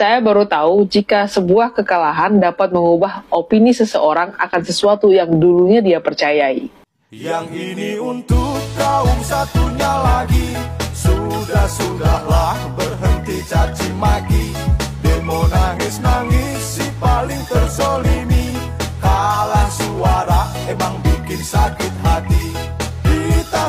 Saya baru tahu jika sebuah kekalahan dapat mengubah opini seseorang akan sesuatu yang dulunya dia percayai. Yang ini untuk kaum satunya lagi. Sudah-sudahlah berhenti caci maki. Demo nangis-nangis si paling tersolimi. Kalah suara emang bikin sakit hati. Kita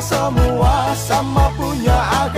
semua sama punya agama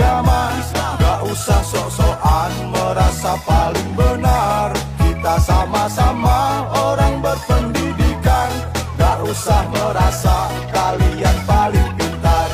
merasa paling benar Kita sama-sama orang berpendidikan Gak usah merasa kalian paling pintar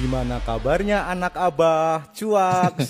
Gimana kabarnya anak abah? Cuak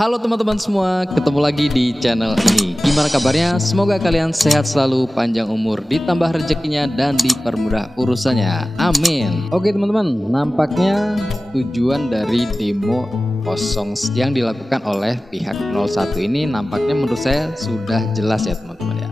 Halo teman-teman semua, ketemu lagi di channel ini. Gimana kabarnya? Semoga kalian sehat selalu, panjang umur, ditambah rezekinya dan dipermudah urusannya. Amin. Oke teman-teman, nampaknya tujuan dari demo kosong yang dilakukan oleh pihak 01 ini nampaknya menurut saya sudah jelas ya teman-teman ya.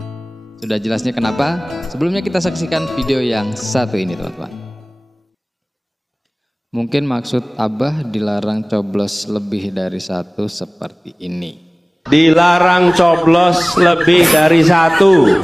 Sudah jelasnya kenapa? Sebelumnya kita saksikan video yang satu ini teman-teman. Mungkin maksud Abah dilarang coblos lebih dari satu seperti ini. Dilarang coblos lebih dari satu.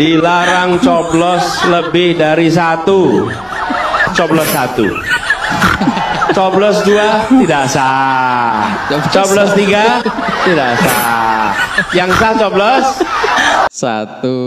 Dilarang coblos lebih dari satu. Coblos satu. Coblos dua tidak sah. Coblos tiga tidak sah. Yang sah coblos Satu,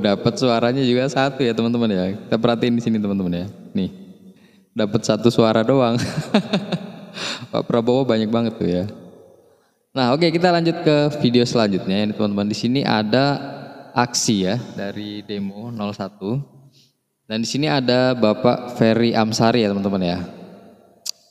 dapat suaranya juga satu ya teman-teman ya. Kita perhatiin di sini teman-teman ya. Nih, dapat satu suara doang. Pak Prabowo banyak banget tuh ya. Nah, oke kita lanjut ke video selanjutnya. Ini teman-teman di sini ada aksi ya dari demo 01. Dan di sini ada Bapak Ferry Amsari ya teman-teman ya.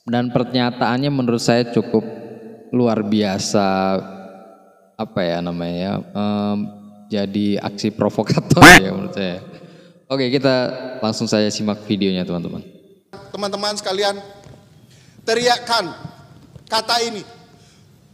Dan pernyataannya menurut saya cukup luar biasa apa ya namanya em, jadi aksi provokator ya menurut saya. Oke kita langsung saya simak videonya teman-teman. teman-teman sekalian teriakkan kata ini.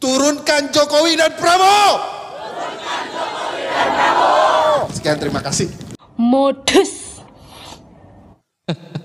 Turunkan Jokowi dan Prabowo! Sekian terima kasih. Modus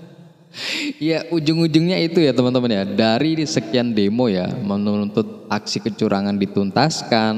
Ya ujung-ujungnya itu ya teman-teman ya. Dari sekian demo ya menuntut aksi kecurangan dituntaskan.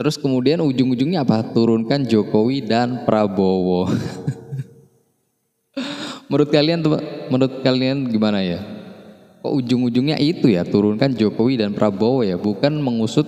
Terus kemudian ujung-ujungnya apa? Turunkan Jokowi dan Prabowo. Menurut kalian menurut kalian gimana ya? Kok ujung-ujungnya itu ya turunkan Jokowi dan Prabowo ya bukan mengusut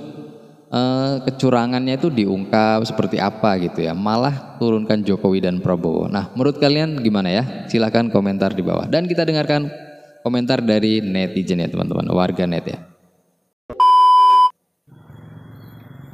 eh, kecurangannya itu diungkap seperti apa gitu ya. Malah turunkan Jokowi dan Prabowo. Nah menurut kalian gimana ya? Silahkan komentar di bawah. Dan kita dengarkan komentar dari netizen ya teman-teman. Warga net ya.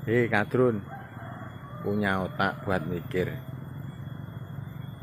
Hei Kadrun, punya otak buat mikir,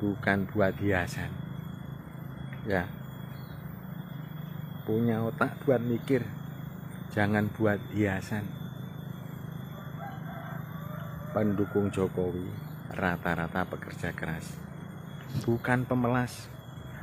bukan buat hiasan. Ya, punya otak buat mikir, jangan buat hiasan. Pendukung Jokowi rata-rata pekerja keras, bukan pemelas,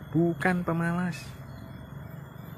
bukan pemalas.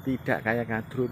Tidak kayak Kadrun,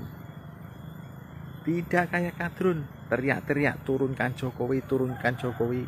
tidak kayak Kadrun teriak-teriak turunkan Jokowi turunkan Jokowi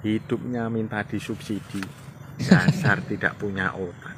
hidupnya minta disubsidi dasar tidak punya otak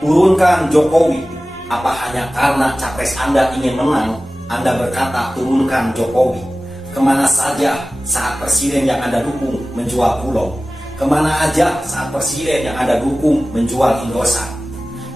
turunkan Jokowi. Apa hanya karena capres Anda ingin menang, Anda berkata turunkan Jokowi? Ke mana saja saat presiden yang Anda dukung menjual pulau? Ke mana aja saat presiden yang Anda dukung menjual Indosat?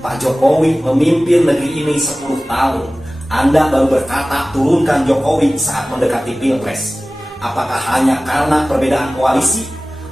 Pak Jokowi memimpin negeri ini 10 tahun. Anda baru berkata turunkan Jokowi saat mendekati Pilpres. Apakah hanya karena perbedaan koalisi?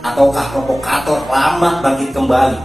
Ataukah provokator lama bangkit kembali?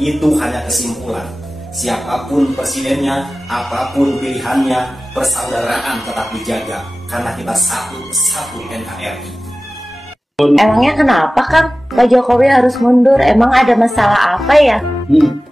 Itu hanya kesimpulan. Siapa pun presidennya, apa pun pilihannya, persaudaraan tetap dijaga. Karena kita satu, satu NKRI. Emangnya kenapa kang Pak Jokowi harus mundur emang ada masalah apa ya Hmm.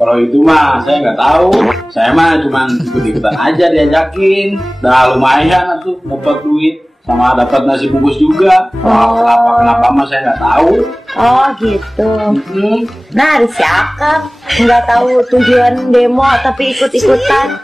Kalau itu mah saya nggak tahu. Saya mah cuma ikut-ikutan aja diajakin. Dah lumayan tuh dapat duit sama dapat nasi bungkus juga. Oh. kenapa kenapa mah saya nggak tahu. oh gitu Hmm. nah si akang nggak tahu tujuan demo tapi ikut-ikutan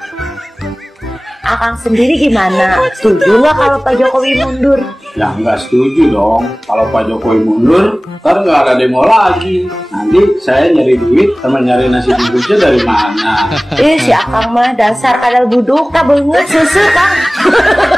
Akang sendiri gimana? Setuju nggak kalau Pak Jokowi mundur? Ya nggak setuju dong. Kalau Pak Jokowi mundur, ntar nggak ada demo lagi. Nanti saya nyari duit sama nyari nasi bungkusnya dari mana? Ih si Akang mah dasar kadal buduk tak banget susu Kang.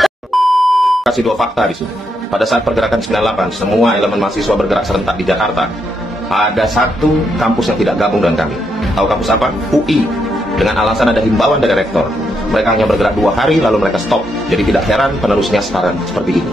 Kasih dua fakta di sini. Pada saat pergerakan 98, semua elemen mahasiswa bergerak serentak di Jakarta. Ada satu kampus yang tidak gabung dengan kami. Tahu kampus apa? UI. Dengan alasan ada himbauan dari rektor. Mereka hanya bergerak dua hari lalu mereka stop. Jadi tidak heran penerusnya sekarang seperti ini.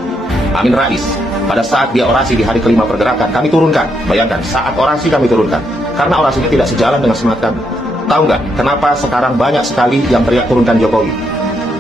Amin Rais, pada saat dia orasi di hari kelima pergerakan, kami turunkan. Bayangkan, saat orasi kami turunkan. Karena orasinya tidak sejalan dengan semangat kami. Tahu nggak kenapa sekarang banyak sekali yang teriak turunkan Jokowi?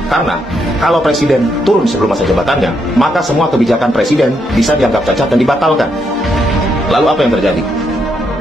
Karena kalau presiden turun sebelum masa jabatannya, maka semua kebijakan presiden bisa dianggap cacat dan dibatalkan. Lalu apa yang terjadi?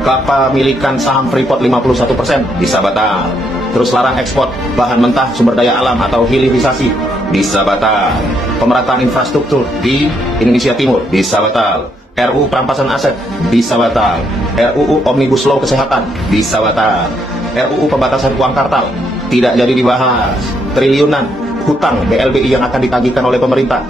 Kepemilikan saham Freeport 51% bisa batal. Terus larang ekspor bahan mentah sumber daya alam atau hilirisasi bisa batal. Pemerataan infrastruktur di Indonesia Timur bisa batal. RUU perampasan aset bisa batal. RUU Omnibus Law Kesehatan bisa batal. RUU pembatasan uang kartal tidak jadi dibahas. Triliunan hutang BLBI yang akan ditagihkan oleh pemerintah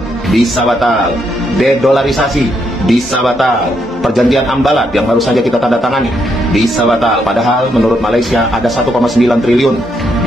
bisa batal. Dedolarisasi bisa batal. Perjanjian Ambalat yang baru saja kita tanda tangani bisa batal. Padahal menurut Malaysia ada 1,9 triliun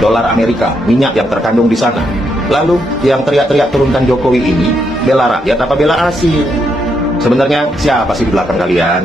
dolar Amerika minyak yang terkandung di sana. Lalu yang teriak-teriak turunkan Jokowi ini bela rakyat apa bela asing? Sebenarnya siapa sih di belakang kalian?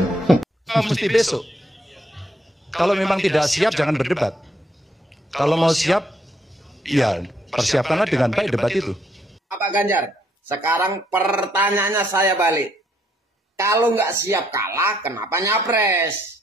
Mesti besok. Kalau memang tidak siap jangan berdebat. Kalau mau siap, ya persiapkanlah dengan baik debat itu. Pak Ganjar, sekarang pertanyaannya saya balik. Kalau nggak siap kalah, kenapa nyapres?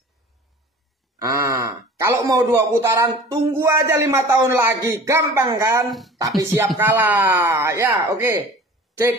Nah, kalau mau dua putaran, tunggu aja lima tahun lagi. Gampang kan? Tapi siap kalah. Ya, oke. Cek.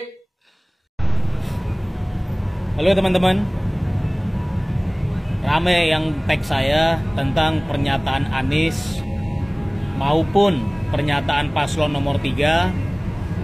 Halo teman-teman. Rame yang tag saya tentang pernyataan Anies maupun pernyataan paslon nomor 3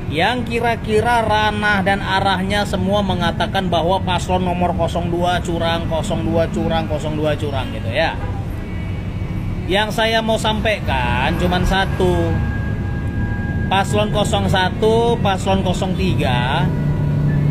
yang kira-kira ranah dan arahnya semua mengatakan bahwa paslon nomor 02 curang, 02 curang, 02 curang gitu ya. Yang saya mau sampaikan cuma satu. Paslon 01, paslon 03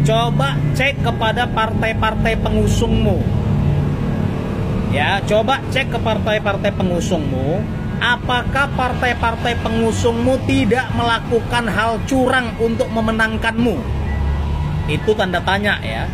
coba cek kepada partai-partai pengusungmu. Ya, coba cek ke partai-partai pengusungmu apakah partai-partai pengusungmu tidak melakukan hal curang untuk memenangkanmu? Itu tanda tanya ya.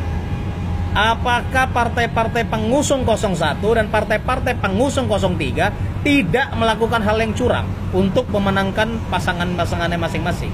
Apakah partai-partai pengusung 01 dan partai-partai pengusung 03 tidak melakukan hal yang curang untuk memenangkan pasangan-pasangannya masing-masing?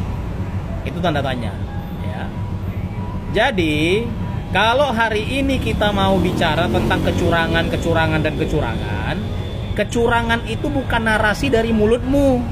Itu tanda tanya ya. Jadi, kalau hari ini kita mau bicara tentang kecurangan-kecurangan dan kecurangan, kecurangan itu bukan narasi dari mulutmu.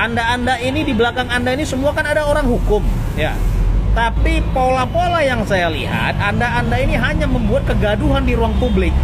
Anda-anda ini di belakang Anda ini semua kan ada orang hukum, ya. Tapi pola-pola yang saya lihat, Anda-anda ini hanya membuat kegaduhan di ruang publik.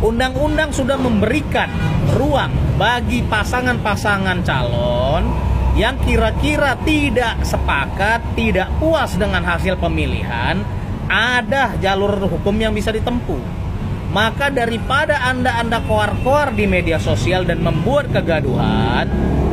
Undang-undang sudah memberikan ruang bagi pasangan-pasangan calon yang kira-kira tidak sepakat, tidak puas dengan hasil pemilihan, ada jalur hukum yang bisa ditempuh. Maka daripada Anda-anda koar-koar di media sosial dan membuat kegaduhan,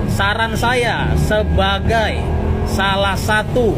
saran saya sebagai salah satu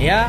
ya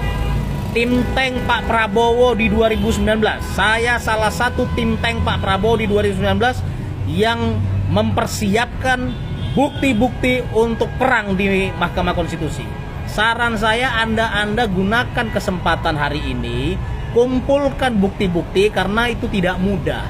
tim tank Pak Prabowo di 2019. Saya salah satu tim tank Pak Prabowo di 2019 yang mempersiapkan bukti-bukti untuk perang di Mahkamah Konstitusi. Saran saya Anda-anda gunakan kesempatan hari ini kumpulkan bukti-bukti karena itu tidak mudah.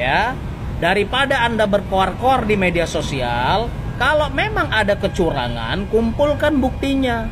Ya. Daripada Anda berkoar-koar di media sosial, kalau memang ada kecurangan, kumpulkan buktinya.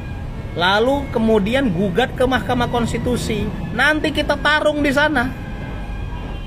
Lalu kemudian gugat ke Mahkamah Konstitusi. Nanti kita tarung di sana.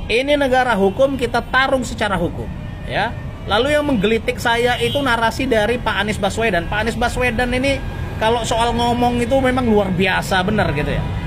Ini negara hukum, kita tarung secara hukum, ya. Lalu yang menggelitik saya itu narasi dari Pak Anies Baswedan. Pak Anies Baswedan ini kalau soal ngomong itu memang luar biasa benar gitu ya.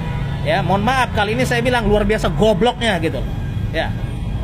Ya, mohon maaf kali ini saya bilang luar biasa gobloknya gitu. Ya.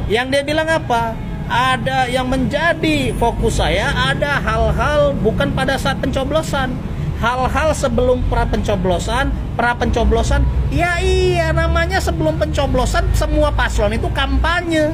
Yang dia bilang apa? Ada yang menjadi fokus saya ada hal-hal bukan pada saat pencoblosan. Hal-hal sebelum pra pencoblosan, pra pencoblosan, ya iya namanya sebelum pencoblosan semua paslon itu kampanye.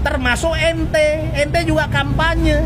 Termasuk ente, ente juga kampanye.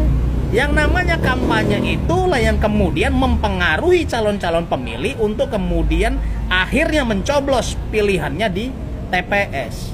Yang namanya kampanye itulah yang kemudian mempengaruhi calon-calon pemilih untuk kemudian akhirnya mencoblos pilihannya di TPS.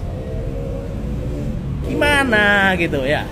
Gimana gitu ya?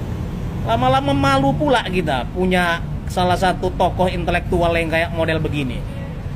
Lama-lama malu pula kita punya salah satu tokoh intelektual yang kayak model begini.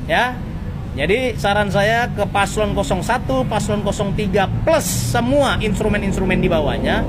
Ya. Jadi saran saya ke paslon 01, paslon 03 plus semua instrumen-instrumen di bawahnya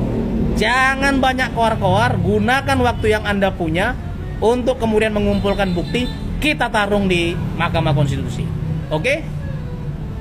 Jangan banyak koar-koar, gunakan waktu yang Anda punya untuk kemudian mengumpulkan bukti, kita tarung di Mahkamah Konstitusi. Oke?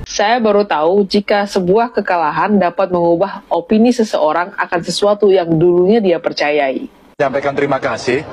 Saya baru tahu jika sebuah kekalahan dapat mengubah opini seseorang akan sesuatu yang dulunya dia percayai. Menyampaikan terima kasih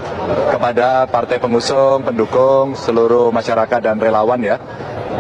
kepada partai pengusung, pendukung, seluruh masyarakat dan relawan ya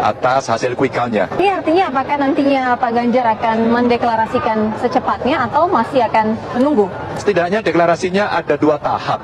atas hasil quick count-nya. Ini artinya apakah nantinya Pak Ganjar akan mendeklarasikan secepatnya atau masih akan menunggu? Setidaknya deklarasinya ada dua tahap.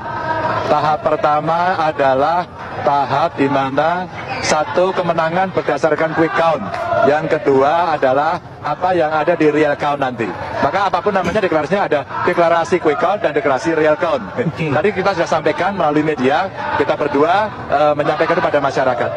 Tahap pertama adalah tahap di mana satu kemenangan berdasarkan quick count. Yang kedua adalah apa yang ada di real count nanti. Maka apa pun namanya deklarasinya ada deklarasi quick count dan deklarasi real count. Tadi kita sudah sampaikan melalui media, kita berdua e, menyampaikan kepada masyarakat.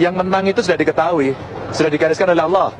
Yang menang itu sudah diketahui, sudah digariskan oleh Allah.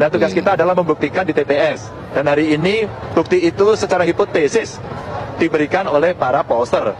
Dan tugas kita adalah membuktikan di TPS. Dan hari ini bukti itu secara hipotesis diberikan oleh para poster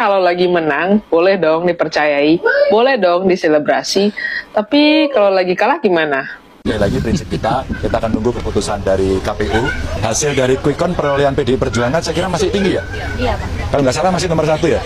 kalau lagi menang, boleh dong dipercayai, boleh dong diselebrasi. Tapi kalau lagi kalah gimana? Sekali lagi prinsip kita, kita akan nunggu keputusan dari KPU. Hasil dari quick count perolehan PDI Perjuangan saya kira masih tinggi ya? Iya Pak. Kalau nggak salah masih nomor satu ya?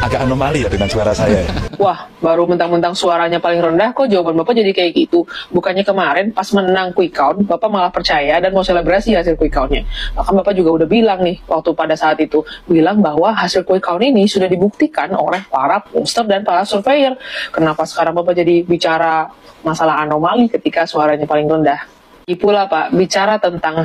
Agak anomali ya dengan suara saya. Wah, baru mentang-mentang suaranya paling rendah kok jawaban Bapak jadi kayak gitu. Bukannya kemarin pas menang quick count, Bapak malah percaya dan mau selebrasi hasil quick countnya. Bahkan Bapak juga udah bilang nih, waktu pada saat itu, bilang bahwa hasil quick count ini sudah dibuktikan oleh para poster dan para surveyor. Kenapa sekarang Bapak jadi bicara masalah anomali ketika suaranya paling rendah? Pula Pak, bicara tentang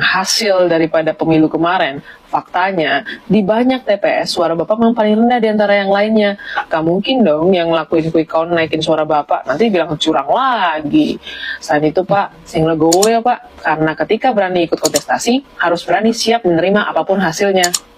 hasil daripada pemilu kemarin, faktanya di banyak TPS suara Bapak memang paling rendah di antara yang lainnya. Gak mungkin dong yang ngelakuin quick count naikin suara Bapak, nanti bilang curang lagi. Selain itu Pak, sing legowo ya Pak, karena ketika berani ikut kontestasi, harus berani siap menerima apa pun hasilnya.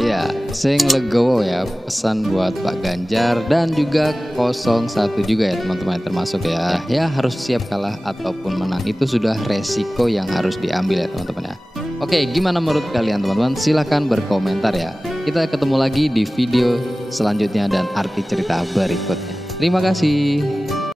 Ya, sing legowo ya pesan buat Pak Ganjar dan juga 01 juga ya teman-teman termasuk ya. Ya harus siap kalah ataupun menang itu sudah resiko yang harus diambil ya teman-teman ya. Oke, gimana menurut kalian teman-teman? Silahkan berkomentar ya. Kita ketemu lagi di video selanjutnya dan arti cerita berikutnya. Terima kasih.